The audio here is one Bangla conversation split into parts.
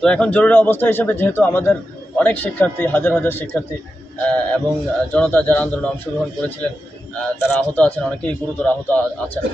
তো এখন জরুরি অবস্থা হিসেবে যেহেতু আমাদের অনেক শিক্ষার্থী, হাজার হাজার শিক্ষার্থী এবং জনতা যারা আন্দোলনে অংশগ্রহণ করেছিলেন তারা আহত আছেন, অনেকেই গুরুতর আহত আছেন।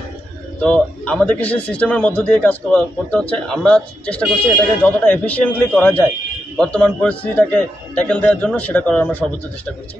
তো আমাদেরকে সেই সিস্টেমের মধ্য দিয়ে কাজ করতে হচ্ছে। আমরা চেষ্টা করছি এটাকে যতটা এফিসিয়েন্টলি করা যায়, বর্তমান পরিস্থিতিটাকে ট্যাকেল দেওয়ার জন্য সেটা করার আমরা সর্বোচ্চ চেষ্টা করছি।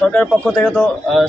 সরকারের পক্ষ থেকে তো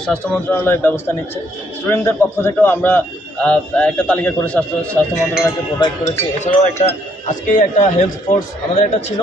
স্বাস্থ্য মন্ত্রণালয় ব্যবস্থা নিচ্ছে। স্টুডেন্টদের পক্ষ থেকেও আমরা একটা তালিকা করে স্বাস্থ্য স্বাস্থ্য মন্ত্রণালয়কে প্রোভাইড করেছে। এছাড়াও একটা, আজকেই একটা হেলথ ফোর্স আমাদের একটা ছিল,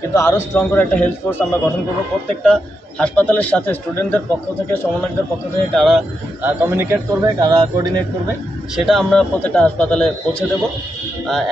কিন্তু আরও স্ট্রং করে একটা হেলথ ফোর্স আমরা গঠন করব। প্রত্যেকটা হাসপাতালের সাথে স্টুডেন্টদের পক্ষ থেকে, সমন্বয়কদের পক্ষ থেকে কারা কমিউনিকেট করবে, কারা কোঅর্ডিনেট করবে, সেটা আমরা প্রত্যেকটা হাসপাতালে পৌঁছে দেব।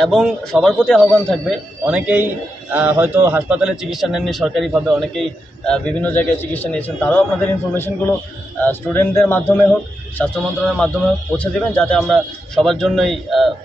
এবং সবার প্রতি আহ্বান থাকবে, অনেকেই হয়তো হাসপাতালে চিকিৎসা নেননি সরকারিভাবে, অনেকেই বিভিন্ন জায়গায় চিকিৎসা নিয়েছেন, তারাও আপনাদের ইনফরমেশনগুলো স্টুডেন্টদের মাধ্যমে হোক স্বাস্থ্য মন্ত্রণালয়ের মাধ্যমে পৌঁছে দেবেন যাতে আমরা সবার জন্যই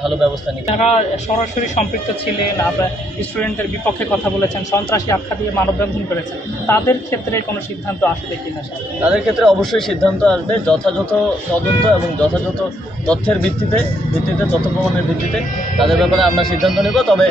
ভালো ব্যবস্থা নিই তারা সরাসরি সম্পৃক্ত ছিলেন আপনার স্টুডেন্টদের বিপক্ষে কথা বলেছেন সন্ত্রাসী আখ্যা দিয়ে মানববন্ধন করেছেন। তাদের ক্ষেত্রে কোনো সিদ্ধান্ত আসবে কি না তাদের ক্ষেত্রে অবশ্যই সিদ্ধান্ত আসবে যথাযথ তদন্ত এবং যথাযথ তথ্যের ভিত্তিতে ভিত্তিতে তথ্য প্রমাণের ভিত্তিতে তাদের ব্যাপারে আমরা সিদ্ধান্ত নেব। তবে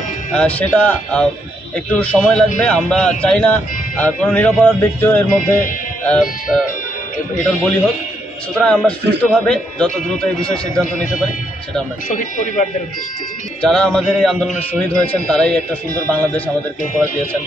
সেটা একটু সময় লাগবে। আমরা চাই না কোনো নিরপরাধ ব্যক্তিও এর মধ্যে এটার বলি হোক। সুতরাং আমরা সুষ্ঠুভাবে যত দ্রুত এই বিষয়ে সিদ্ধান্ত নিতে পারি সেটা আমরা শহীদ পরিবারদের উদ্দেশ্যে। যারা আমাদের এই আন্দোলনে শহীদ হয়েছেন তারাই একটা সুন্দর বাংলাদেশ আমাদেরকে উপহার দিয়েছেন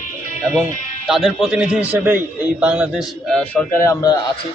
এবং তাদের প্রতিনিধি হিসেবেই এই বাংলাদেশ সরকারে আমরা আছি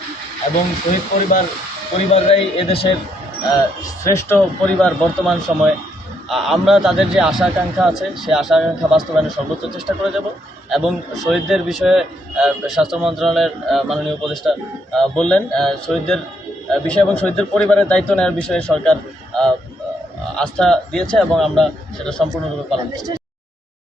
এবং শহীদ পরিবার পরিবাররাই এদেশের শ্রেষ্ঠ পরিবার বর্তমান সময়ে আমরা তাদের যে আশা আকাঙ্ক্ষা আছে সেই আশা আকাঙ্ক্ষা বাস্তবায়নের সর্বোচ্চ চেষ্টা করে যাব এবং শহীদদের বিষয়ে স্বাস্থ্য মন্ত্রণালয়ের মাননীয় উপদেষ্টা বললেন শহীদদের বিষয় এবং শহীদদের পরিবারের দায়িত্ব নেওয়ার বিষয়ে সরকার আস্থা দিয়েছে এবং আমরা সেটা সম্পূর্ণরূপে পালন করছি।